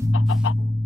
Ha ha ha.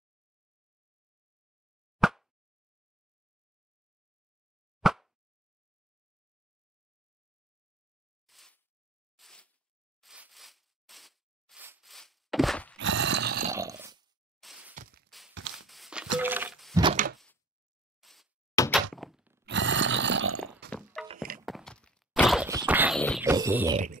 Here.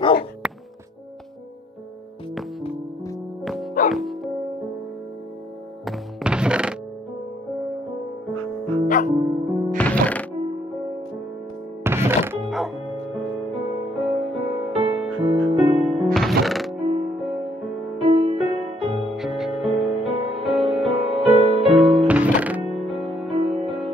哦。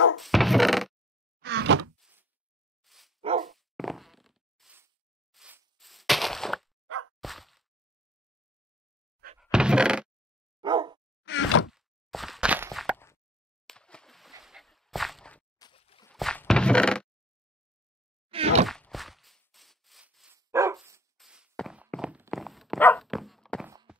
Oh.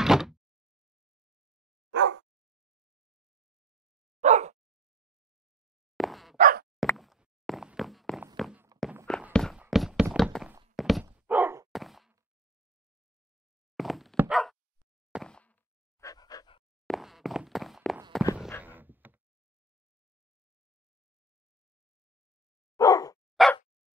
Ah.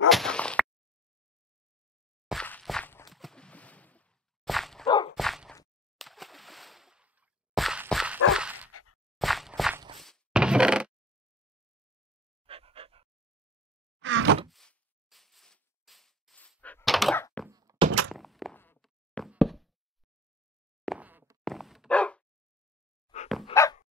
Oh!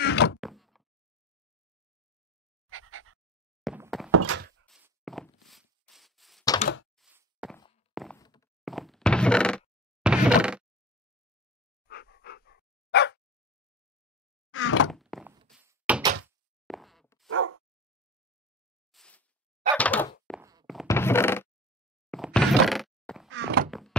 Ah!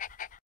Ha ha ha.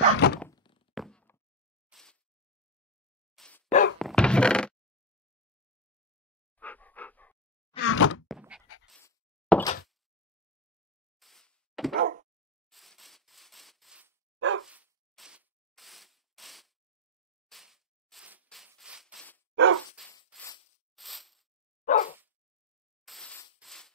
Ha!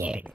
tired.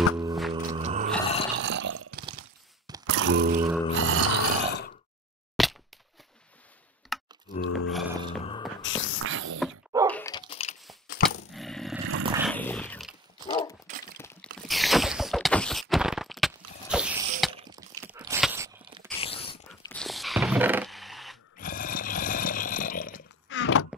Good.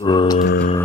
Mm-hmm.